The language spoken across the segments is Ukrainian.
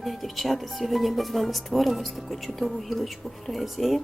дня, дівчата. Сьогодні ми з вами створимо ось таку чудову гілочку фрезії.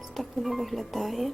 Ось так вона виглядає.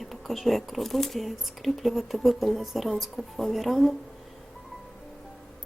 Я покажу, як робити, як скріплювати виконано з аранського фоамірану.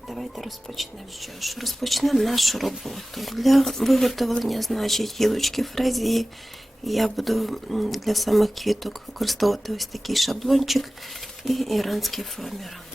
Давайте розпочнемо. Що ж, розпочнемо нашу роботу. Для виготовлення, значить, гілочки фрезії я буду для самих квіток використовувати ось такий шаблончик і іранський фоаміран.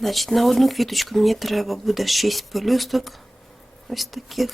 Значить, на одну квіточку мені треба буде 6 пелюсток. Ось таких.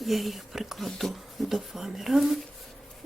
Я їх прикладу до фоамірану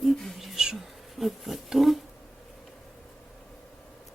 і виріжу. Обведу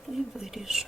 і виріжу.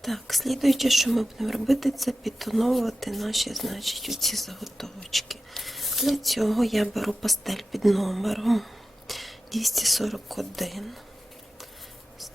Так, слідуюче, що ми будемо робити, це підтоновувати наші, значить, оці заготовочки. Для цього я беру пастель під номером 241.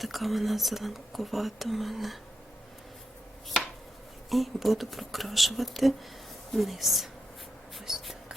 Така вона зеленкувата в мене. І буду прокрашувати вниз. Ось так.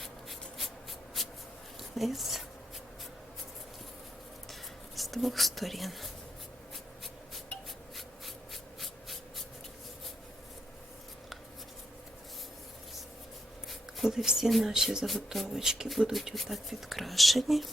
Вниз. З двох сторін. Коли всі наші заготовочки будуть отак підкрашені,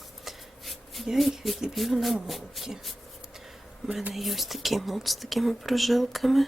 я їх відіб'ю на молоті. У мене є ось такий молот з такими прожилками.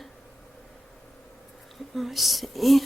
Ось і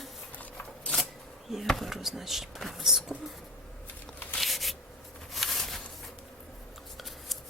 я беру, значить, праску.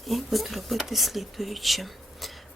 І буду робити слідуюче.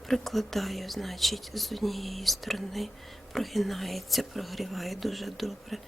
Прикладаю, значить, з однієї сторони прогинається, прогріває дуже добре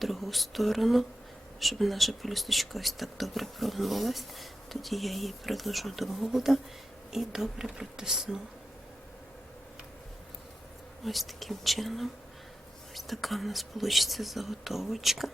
другу сторону, щоб наша пелюсточка ось так добре прогнулась. Тоді я її приложу до молода і добре протисну. Ось таким чином. Ось така в нас вийде заготовочка.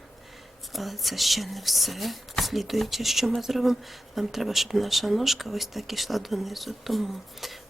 Але це ще не все. Слідуючи, що ми зробимо, нам треба, щоб наша ножка ось так ішла донизу. Тому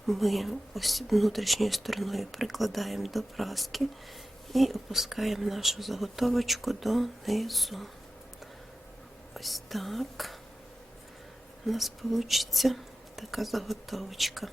ми ось внутрішньою стороною прикладаємо до праски і опускаємо нашу заготовочку донизу. Ось так. У нас вийде така заготовочка.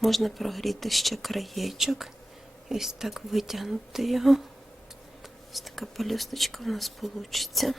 Можна прогріти ще краєчок. Ось так витягнути його. Ось така пелюсточка у нас вийде.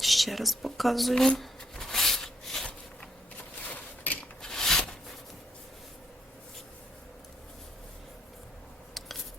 Ще раз показую.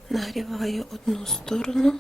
Нагріваю одну сторону,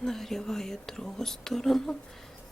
нагріваю другу сторону,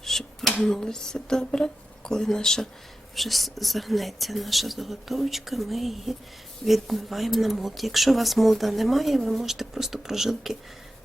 щоб прогнулося добре. Коли наша вже загнеться наша заготовочка, ми її відмиваємо на молд. Якщо у вас молда немає, ви можете просто прожилки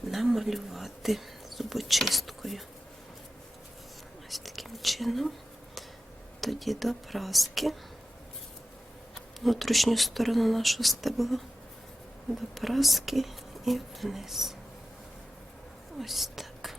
намалювати зубочисткою. Ось таким чином. Тоді до праски. Внутрішню сторону нашого стебла до праски і вниз. Ось так.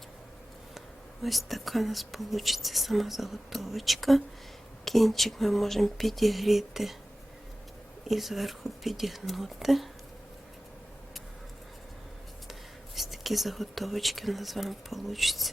Ось така у нас вийде сама заготовочка. Кінчик ми можемо підігріти і зверху підігнути. Ось такі заготовочки у нас з вами вийде.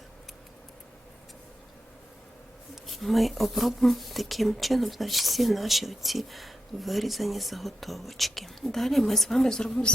Ми обробимо таким чином, значить, всі наші оці вирізані заготовочки. Далі ми з вами зробимо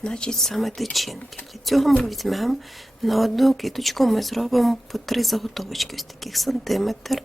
значить, саме тичинки. Для цього ми візьмемо на одну квіточку, ми зробимо по три заготовочки, ось таких сантиметр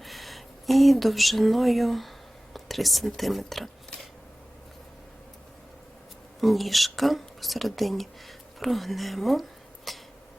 і довжиною 3 сантиметра. Ніжка посередині прогнемо.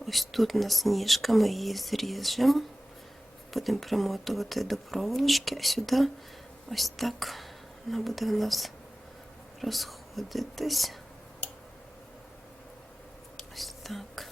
Ось тут у нас ніжка, ми її зріжемо, будемо примотувати до проволочки, а сюди ось так вона буде у нас розходитись. Ось так.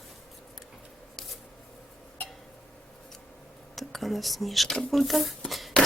Така у нас ніжка буде.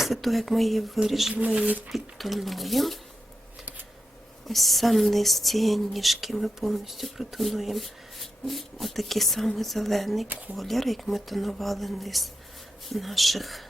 Після того, як ми її виріжемо, ми її підтонуємо. Ось сам низ цієї ніжки ми повністю протонуємо отакий самий зелений колір, як ми тонували низ наших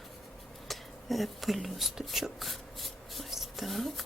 е, пелюсточок. Ось так.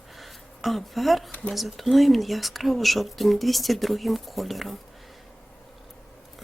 А верх ми затонуємо яскраво жовтим 202 кольором.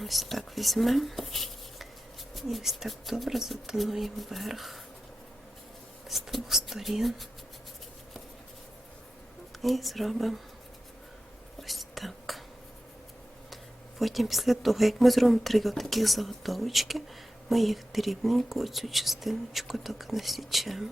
Ось так візьмемо і ось так добре затонуємо верх з двох сторін. І зробимо ось так. Потім, після того, як ми зробимо три отаких заготовочки, ми їх дрібненько, оцю частиночку так насічемо.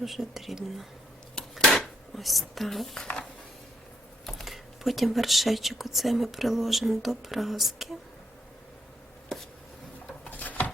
Дуже дрібно. Ось так. Потім вершечок оцей ми приложимо до праски.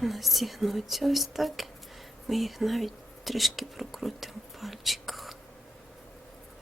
Насігнуться ось так. Ми їх навіть трішки прокрутимо в пальчиках.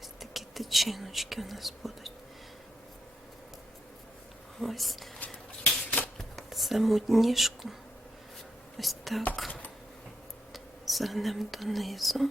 Ось такі тичиночки у нас будуть. Ось саму ніжку ось так загнемо донизу.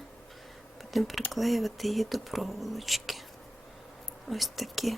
Будемо приклеювати її до проволочки. Ось такі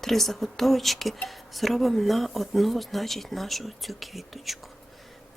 три заготовочки зробимо на одну, значить, нашу цю квіточку.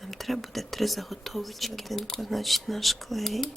Нам треба буде три заготовочки. Серединку, значить, наш клей.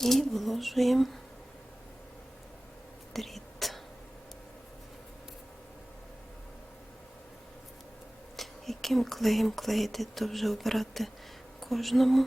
І вложуємо дріт. Яким клеєм клеїти, то вже обирати кожному,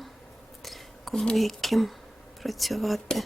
кому яким працювати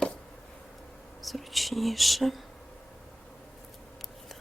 зручніше.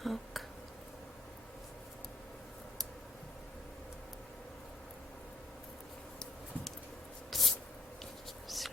Так.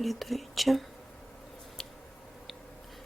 Слідуючи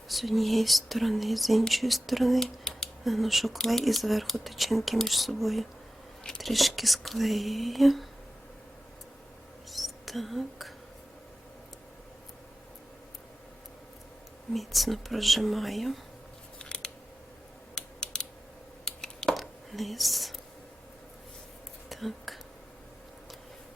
з однієї сторони, з іншої сторони наношу клей і зверху тичинки між собою трішки склеюю. Так. Міцно прожимаю. Низ. Так.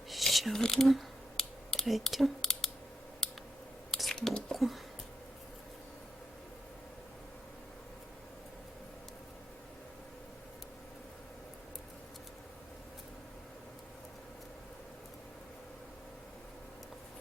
Ще одну, третю. З боку.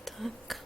Так.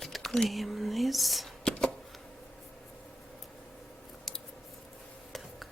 Підклеїмо вниз. Так.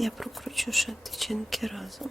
Я прокручу ще тичинки разом.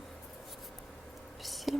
Всі.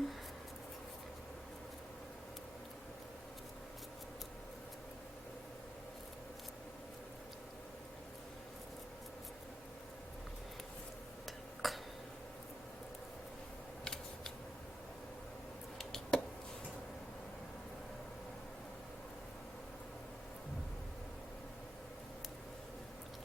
Так.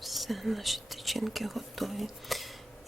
Все, наші тичинки готові.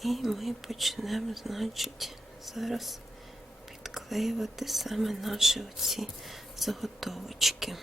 І ми почнемо, значить, зараз підклеювати саме наші оці заготовочки.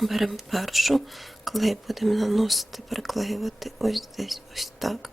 Беремо першу, клей будемо наносити, приклеювати ось десь ось так,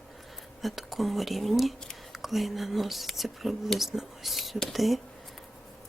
на такому рівні. Клей наноситься приблизно ось сюди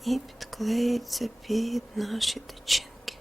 і підклеїться під наші тичинки.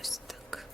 Ось так.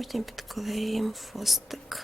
Потім підклеїмо фостик.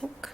Так.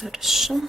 Перше.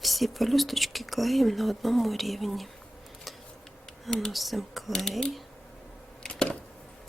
Всі пелюсточки клеїмо на одному рівні. Наносимо клей.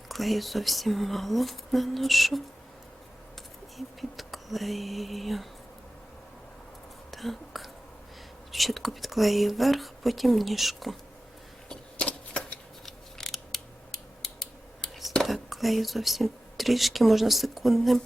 Клею зовсім мало наношу і підклеюю. Так. Спочатку підклею вверх, потім ніжку. Ось так, клею зовсім трішки, можна секундним.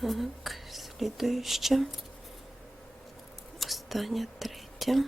Так, слідуюче. Остання третя.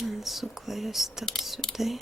Нанесу клей ось так сюди.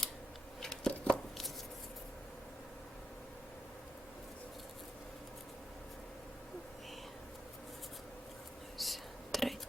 Ось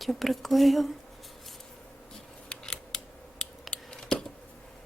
третю приклеїла.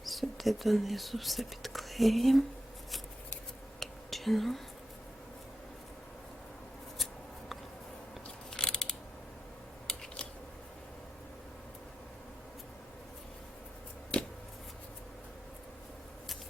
Сюди донизу все підклеюємо. Чином.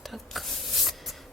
Так.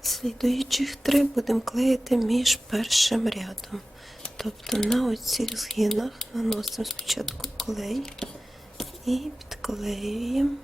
Слідуючих три будемо клеїти між першим рядом. Тобто на оцих згинах наносимо спочатку клей і підклеюємо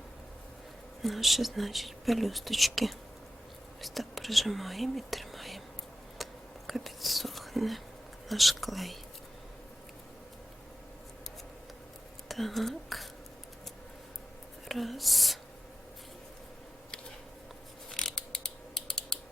наші, значить, пелюсточки. Ось так прижимаємо і тримаємо, поки підсохне наш клей. Так. Раз.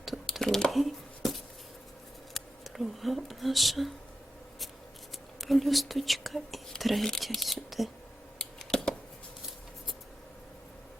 Тут другий. Друга наша пелюсточка і третя сюди.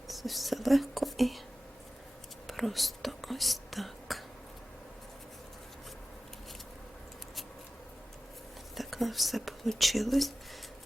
Це все легко і просто ось так. Так на все вийшло.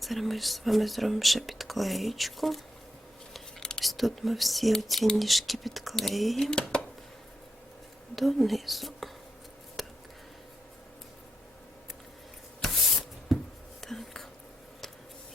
Зараз ми з вами зробимо ще підклеєчку. Ось тут ми всі оці ніжки підклеїмо донизу. Так. Так.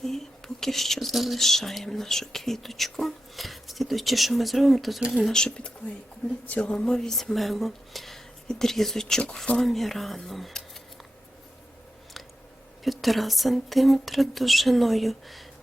І поки що залишаємо нашу квіточку. Слідуючи, що ми зробимо, то зробимо нашу підклейку. Для цього ми візьмемо відрізочок фоамірану. Півтора сантиметра довжиною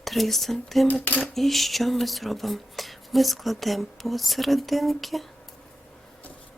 3 сантиметра. І що ми зробимо? Ми складемо посерединки.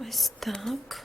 Ось так.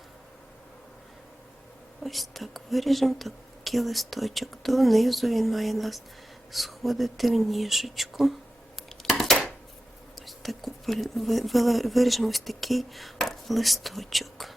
Ось так. Виріжемо такий листочок. Донизу він має нас сходити в ніжечку. Ось таку виріжемо ось такий листочок.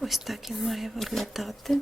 Ось так він має виглядати.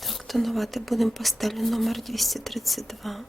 Так, тонувати будемо пастелю номер 232.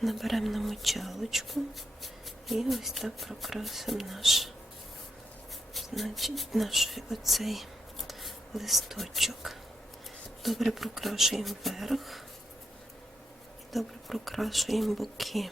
Наберемо на мочалочку і ось так прокрасимо наш, значить, наш оцей листочок. Добре прокрашуємо верх і добре прокрашуємо боки.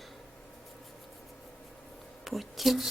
Потім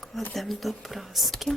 кладемо до праски.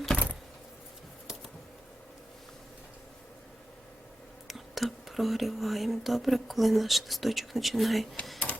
Так прогріваємо добре, коли наш листочок починає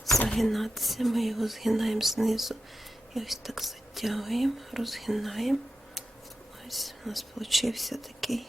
загинатися, ми його згинаємо знизу і ось так затягуємо, розгинаємо. Ось у нас получився такий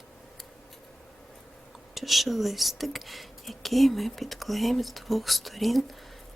чашелистик, який ми підклеїмо з двох сторін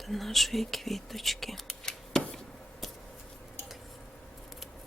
до нашої квіточки.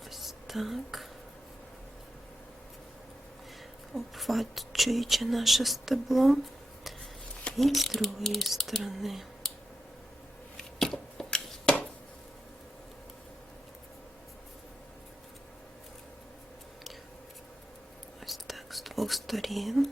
Ось так. Обхвачуючи наше стебло і з другої сторони. Ось так, з двох сторін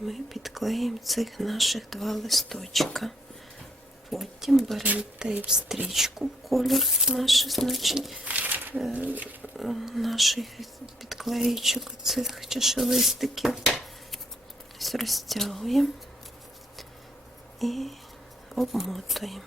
ми підклеїмо цих наших два листочка. Потім беремо тейп стрічку в колір наш, значить, е, наших підклеїчок цих чашелистиків. Ось розтягуємо і обмотуємо.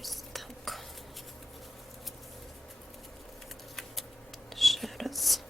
Ось так. Ще раз.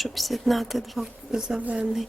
Щоб з'єднати два зелений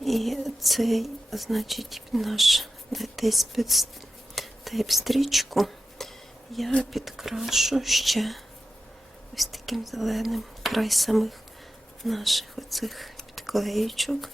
і цей, значить, наш десь під тейп-стрічку я підкрашу ще ось таким зеленим край самих наших оцих підклеїчок,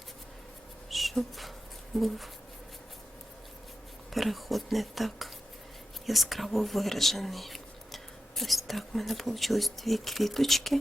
щоб був переход не так яскраво виражений. Ось так в мене вийшло дві квіточки.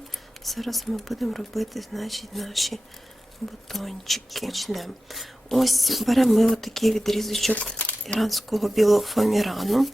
Зараз ми будемо робити, значить, наші бутончики. Почнемо. Ось беремо ми отакий відрізочок іранського білого фоамірану.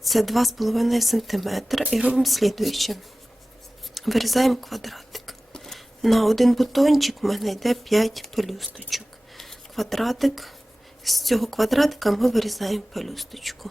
Це 2,5 см і робимо слідуюче. Вирізаємо квадратик. На один бутончик в мене йде 5 пелюсточок. Квадратик. З цього квадратика ми вирізаємо пелюсточку.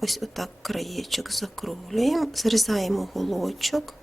Ось отак краєчок закруглюємо, зрізаємо голочок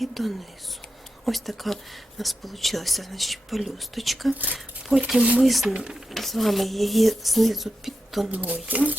і донизу. Ось така у нас вийшла значить, пелюсточка. Потім ми з, вами її знизу підтонуємо.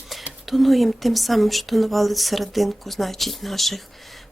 Тонуємо тим самим, що тонували серединку значить, наших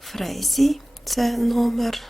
фрезій. Це номер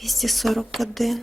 241.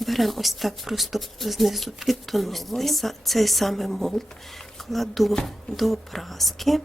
Беремо ось так просто знизу підтоновуємо Са- цей самий молд, кладу до праски,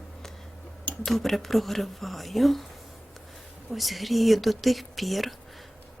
добре прогріваю. Ось грію до тих пір,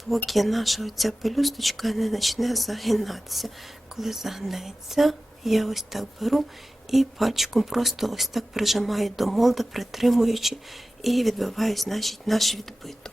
поки наша оця пелюсточка не почне загинатися. Коли загнеться, я ось так беру і пальчиком просто ось так прижимаю до молда, притримуючи, і відбиваю, значить, наш відбиток.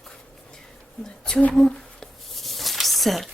На цьому все.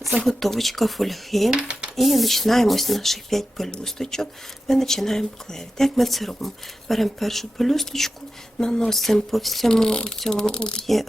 Заготовочка фольги. І починаємо з наших 5 пелюсточок. Ми починаємо клеїти. Як ми це робимо? Беремо першу пелюсточку, наносимо по всьому цьому е,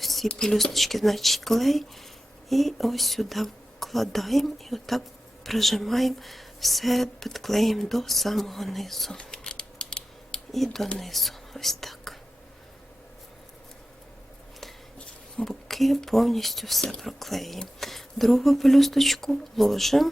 всі пелюсточки, значить клей. І ось сюди вкладаємо і отак прижимаємо все, підклеїмо до самого низу. І донизу. Ось так. боки повністю все проклеїмо. Другу пелюсточку ложимо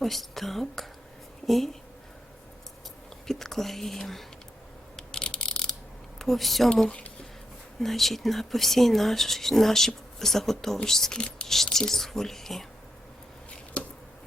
ось так і підклеюємо по всьому, значить, на, по всій нашій, нашій заготовочці з фольги.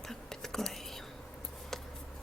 Так підклеюємо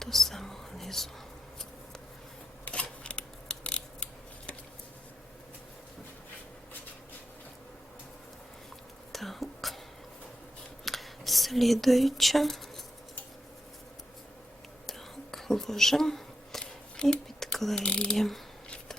до самого низу. Так. Слідуюча. Так, ложимо і підклеюємо.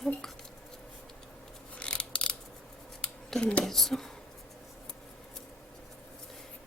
Так. Донизу.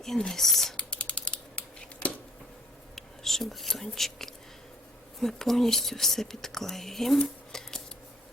І низ. Наші батончики. Ми повністю все підклеюємо.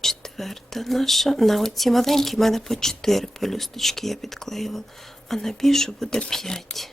Четверта наша. На оці маленькі в мене по 4 пелюсточки я підклеювала, а на більшу буде 5.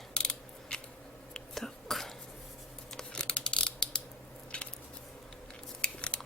Так.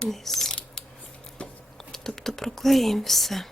Низ. Тобто проклеїмо все.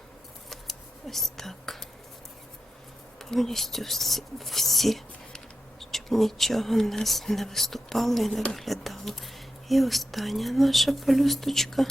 Ось так. Повністю всі, всі щоб нічого у нас не виступало і не виглядало. І остання наша пелюсточка.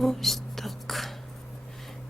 Ось так.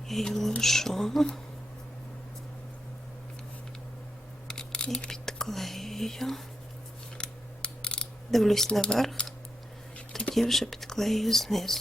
Я її ложу і підклеюю. Дивлюсь наверх, тоді вже підклеюю знизу,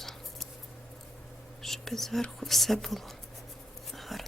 щоб зверху все було гарно.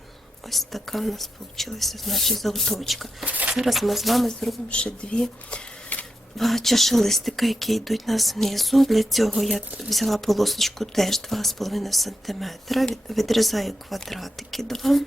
Ось така у нас вийшла, значить, заготовочка. Зараз ми з вами зробимо ще дві Два чашелистика, які йдуть на знизу. Для цього я взяла полосочку теж 2,5 см. Відрізаю квадратики 2.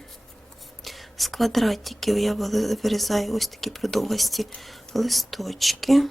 З квадратиків я вирізаю ось такі продовгості листочки.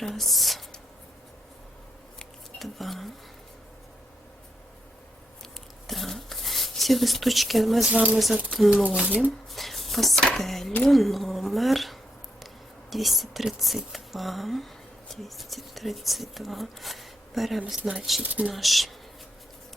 Раз, два. Так. Ці листочки ми з вами затонули пастелью номер 232. 232. Беремо, значить, наш,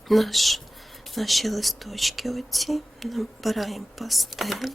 наш, наші листочки оці, набираємо пастель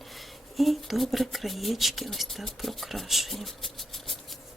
і добре краєчки ось так прокрашуємо.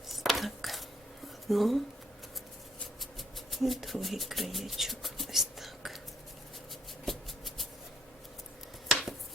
Ось так. Одну і другий краєчок. Ось так.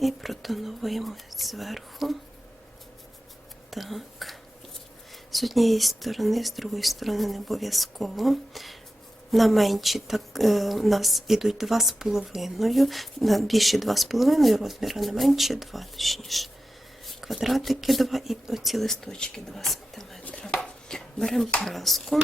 І протоновуємо зверху. Так. З однієї сторони, з другої сторони не обов'язково. На менші так, е, у нас йдуть 2,5, на більші 2,5 розмір, а на менші 2, точніше. Квадратики 2 і оці листочки 2 см. Беремо краску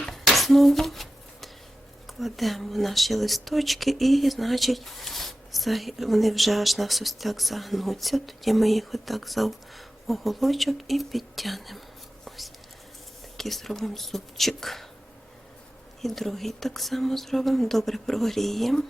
знову, кладемо наші листочки і, значить, вони вже аж нас ось так загнуться. Тоді ми їх отак за оголочок і підтягнемо. Ось такий зробимо зубчик. І другий так само зробимо. Добре прогріємо.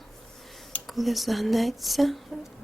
Коли загнеться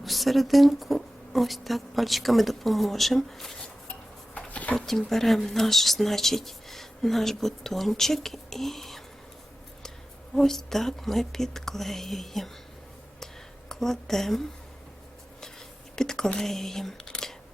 всерединку, ось так пальчиками допоможемо. Потім беремо наш, значить, наш бутончик і ось так ми підклеюємо. Кладемо і підклеюємо.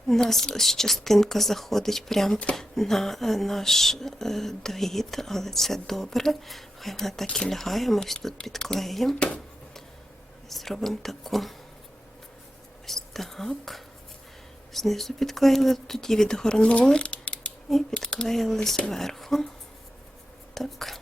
У нас частинка заходить прямо на е, наш е, доїд, але це добре. Хай вона так і лягає, ми ось тут підклеїмо. Зробимо таку ось так. знизу підклеїли, тоді відгорнули і підклеїли зверху. Так.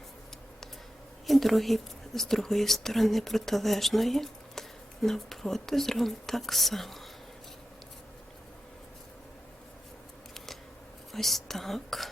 І другий, з другої сторони протилежної навпроти зробимо так само. Ось так.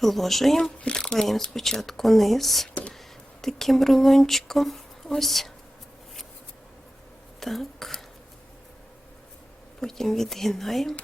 Виложуємо, підклеїмо спочатку низ таким рулончиком. Ось. Так. Потім відгинаємо.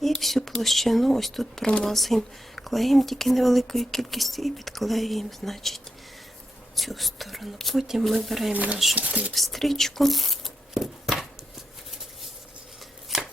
І всю площину ось тут промазуємо. Клеїмо тільки невеликою кількістю і підклеюємо, значить, цю сторону. Потім ми беремо нашу тейп-стрічку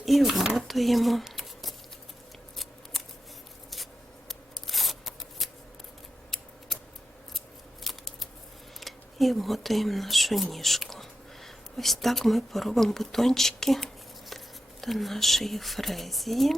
і вмотуємо і вмотуємо нашу ніжку. Ось так ми поробимо бутончики до нашої фрезії.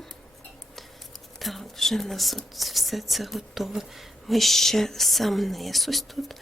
Так, вже в нас от все це готове. Ми ще сам низ ось тут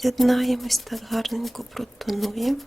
з'єднаємось, так гарненько протонуємо.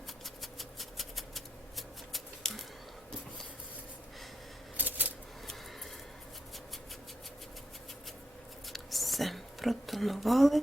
Все, протонували.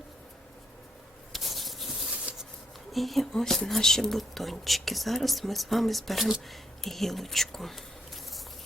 І ось наші бутончики. Зараз ми з вами зберемо гілочку.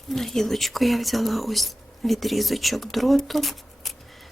На гілочку я взяла ось відрізочок дроту,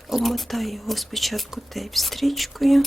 обмотаю його спочатку тейп-стрічкою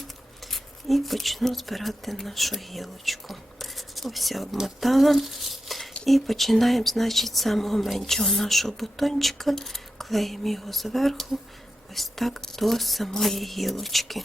і почну збирати нашу гілочку. Ось я обмотала. І починаємо, значить, з самого меншого нашого бутончика, клеїмо його зверху, ось так до самої гілочки.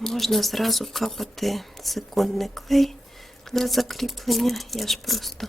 Можна зразу капати секундний клей для закріплення. Я ж просто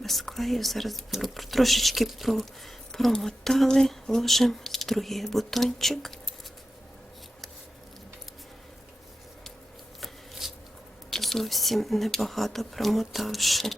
без клею зараз беру. Трошечки промотали, ложимо другий бутончик. Зовсім небагато промотавши,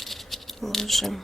ложимо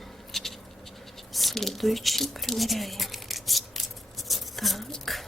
слідуючий, приміряємо. Так.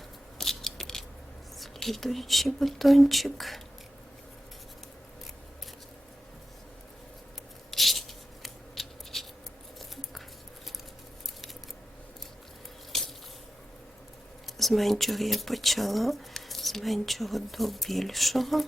Слідуючий бутончик. З меншого я почала, з меншого до більшого.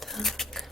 Так.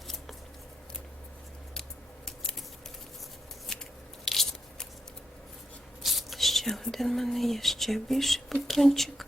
Ще один в мене є ще більший бутончик.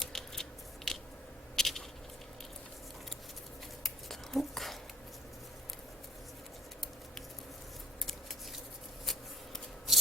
Так.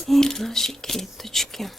І наші квіточки.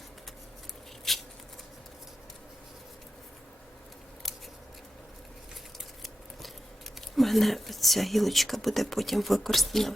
У мене ця гілочка буде потім використана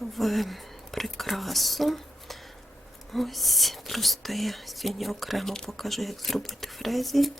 в прикрасу. Ось, просто я сьогодні окремо покажу, як зробити фрезі,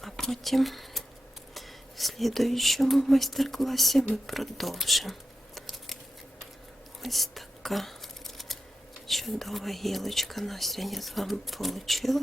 а потім в слідуючому майстер-класі ми продовжимо. Ось така чудова гілочка на сьогодні з вами вийшла.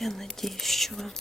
Я надію, що вам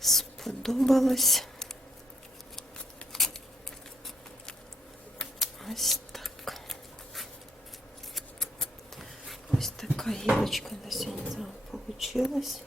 сподобалось. Ось так. Ось така гілочка на сьогодні вийшла.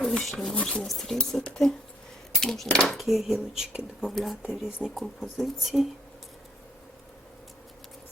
Лишнє можна зрізати. Можна такі гілочки додати в різні композиції.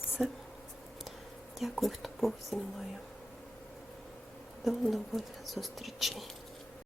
Все. Дякую, хто був зі мною. До нових зустрічей.